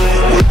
over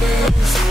Fearless.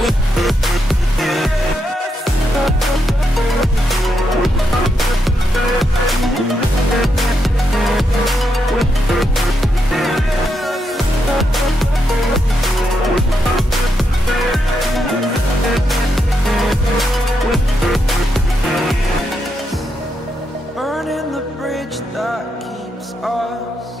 burning the bridge that keeps us.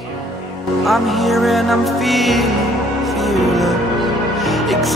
I'm here and I'm feeling, feeling. Exactly